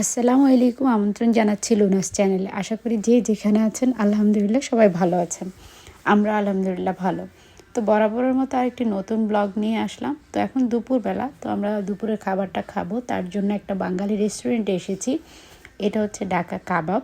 আসসালামু আলাইকুম, আমন্ত্রণ জানাচ্ছি লুনাস চ্যানেলে। আশা করি যে যেখানে আছেন, আলহামদুলিল্লাহ সবাই ভালো আছেন। আমরা আলহামদুলিল্লাহ ভালো। তো বরাবরের মতো আরেকটি নতুন ব্লগ নিয়ে আসলাম। তো এখন দুপুরবেলা, তো আমরা দুপুরের খাবারটা খাব। তার জন্য একটা বাঙালি রেস্টুরেন্টে এসেছি। এটা হচ্ছে ঢাকা কাবাব।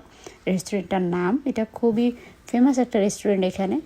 রেস্টুরেন্টটার নাম। এটা খুবই ফেমাস একটা রেস্টুরেন্ট এখানে।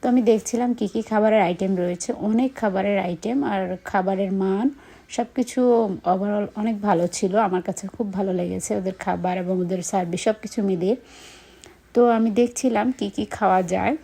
তো আমি দেখছিলাম কী কী খাবারের আইটেম রয়েছে। অনেক খাবারের আইটেম আর খাবারের মান সব কিছু ওভারঅল অনেক ভালো ছিল। আমার কাছে খুব ভালো লেগেছে ওদের খাবার এবং ওদের সার্ভিস সব কিছু মিলিয়ে। তো আমি দেখছিলাম কি কি খাওয়া যায়।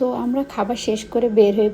তো আমরা খাবার শেষ করে বের হয়ে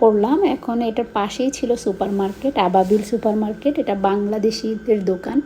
পড়লাম। এখন এটার পাশেই ছিল super market Ababil super market এটা বাংলাদেশিদের দোকান।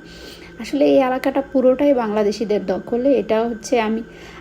আসলে এই এলাকাটা পুরোটাই বাংলাদেশিদের দখলে। এটা হচ্ছে আমি,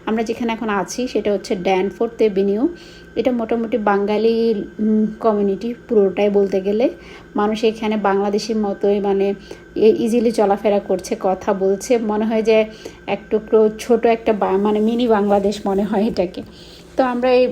আমরা যেখানে এখন আছি, সেটা হচ্ছে ড্যানফোর্থ এভিনিউ এটা মোটামুটি বাঙালি কমিউনিটি পুরোটাই বলতে গেলে। মানুষ এখানে বাংলাদেশের মতোই মানে ইজিলি চলাফেরা করছে, কথা বলছে। মনে হয় যে এক টুকরো ছোট একটা মানে মিনি বাংলাদেশ মনে হয় এটাকে। তো আমরা এই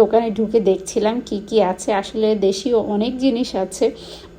দোকানে ঢুকে দেখছিলাম কি কি আছে। আসলে দেশীয় অনেক জিনিস আছে।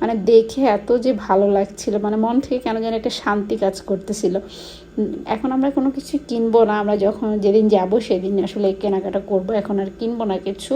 মানে দেখে এত যে ভালো লাগছিল মানে মন থেকে কেন যেন একটা শান্তি কাজ করতেছিল। এখন আমরা কোনো কিছু কিনবো না। আমরা যখন যেদিন যাব সেদিন আসলে কেনাকাটা করব। এখন আর কিনবো না কিছু।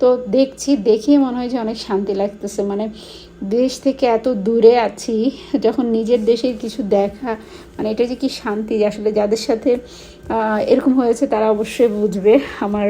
তো দেখছি দেখেই মনে হয় যে অনেক শান্তি লাগতেছে। মানে দেশ থেকে এত দূরে আছি, যখন নিজের দেশের কিছু দেখা মানে এটা যে কি শান্তি, আসলে যাদের সাথে এরকম হয়েছে, তারা অবশ্যই বুঝবে আমার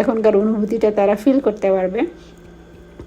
এখনকার অনুভূতিটা তারা ফিল করতে পারবে।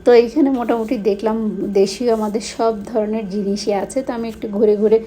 তো এইখানে মোটামুটি দেখলাম দেশীয় আমাদের সব ধরনের জিনিসই আছে, তো আমি একটু ঘুরে ঘুরে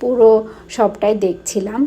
পুরো সবটাই দেখছিলাম।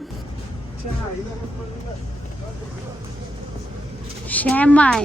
শ্যামাই।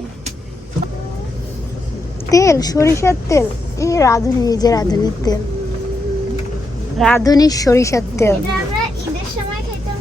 তেল, সরিষার তেল। এই রাঁধুনি যে রাঁধুনির তেল। রাঁধুনির সরিষার তেল এটা আমরা ঈদের সময় খাইতাম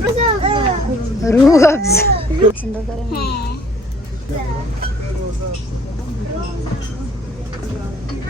না রোজা রুহ আফজা পছন্দ করেন হ্যাঁ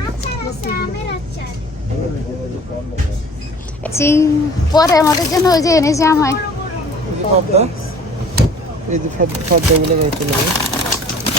আচার আছে আমের আচার চিং পরে আমাদের জন্য ওই যে এনেছে আমায়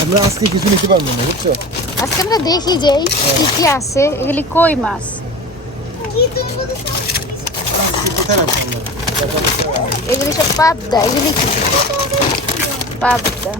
আমরা আজকে কিছু নিতে পারব না বুঝছ? আজকে আমরা দেখি যে কি কি আছে এগুলি কই মাছ? কি তুমি এগুলি সব পাবদা এগুলি কি? পাবদা।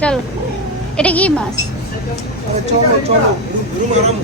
চল, এটা কি মাছ আরে চলো। চলো রুম আরাম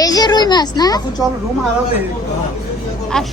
এই যে রুই মাছ না? চলো রুম আস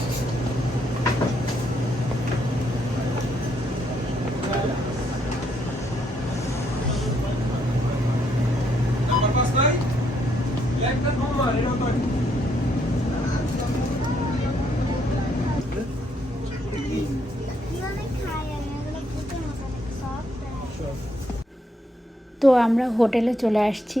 তো আমরা হোটেলে চলে আসছি।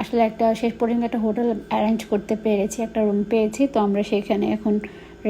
আসলে একটা শেষ পর্যন্ত একটা হোটেল অ্যারেঞ্জ করতে পেরেছি, একটা রুম পেয়েছি, তো আমরা সেখানে এখন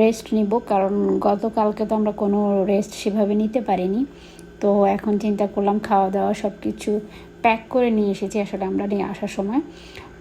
রেস্ট নিব। কারণ গতকালকে তো আমরা কোনো রেস্ট সেভাবে নিতে পারিনি। তো এখন চিন্তা করলাম খাওয়া দাওয়া সব কিছু প্যাক করে নিয়ে এসেছি আসলে আমরা নিয়ে আসার সময়।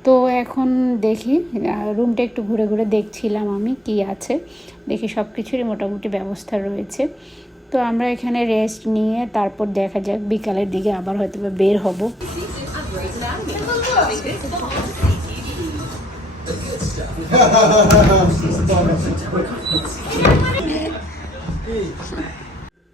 তো এখন দেখি রুমটা একটু ঘুরে ঘুরে দেখছিলাম আমি কি আছে। দেখি সব কিছুরই মোটামুটি ব্যবস্থা রয়েছে। তো আমরা এখানে রেস্ট নিয়ে তারপর দেখা যাক বিকালের দিকে আবার হয়তো বের হব।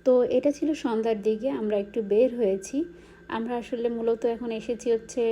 তো এটা ছিল সন্ধ্যার দিকে, আমরা একটু বের হয়েছি। আমরা আসলে মূলত এখন এসেছি হচ্ছে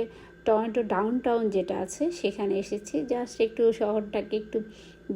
টরন্টো ডাউন টাউন যেটা আছে, সেখানে এসেছি। জাস্ট একটু শহরটাকে একটু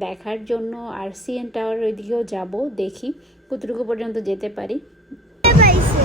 দেখার জন্য আর সিএন টাওয়ার ওইদিকেও যাব, দেখি কতটুকু পর্যন্ত যেতে পারি? পাইছে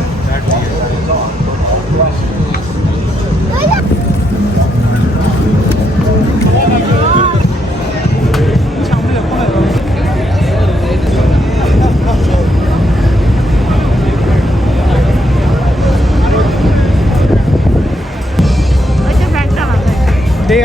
Hey,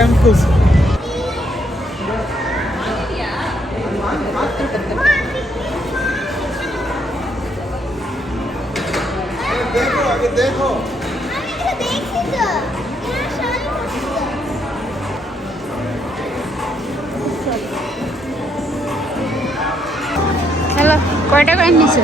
হ্যালো কয় টাকা নিছে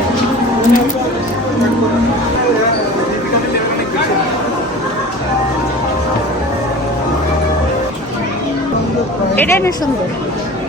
এটা না সুন্দর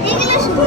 এগুলো শুধু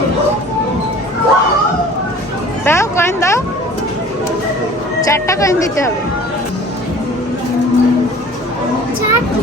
দাও কয়েন দাও চারটা কয়েন দিতে হবে চারটি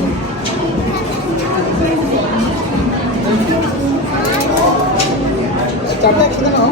চারটা একসাথে নাও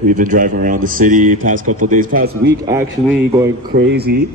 We've been driving around the city past couple days, past week actually, going crazy.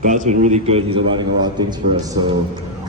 God's been really good. He's allowing a lot of things for us, so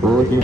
we're working.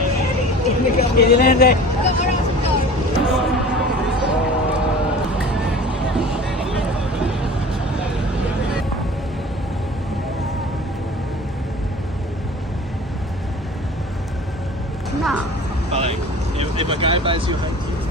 No. Like, if, if a guy buys you a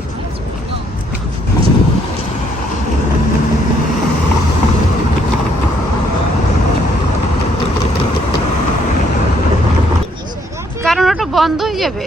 বন্ধ হয়ে যাবে।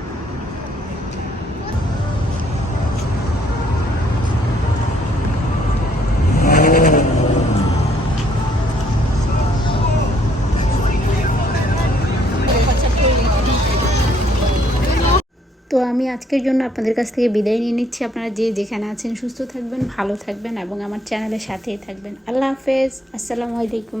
তো আমি আজকের জন্য আপনাদের কাছ থেকে বিদায় নিয়ে নিচ্ছি। আপনারা যে যেখানে আছেন সুস্থ থাকবেন, ভালো থাকবেন এবং আমার চ্যানেলের সাথেই থাকবেন। আল্লাহ হাফেজ। আসসালামু আলাইকুম।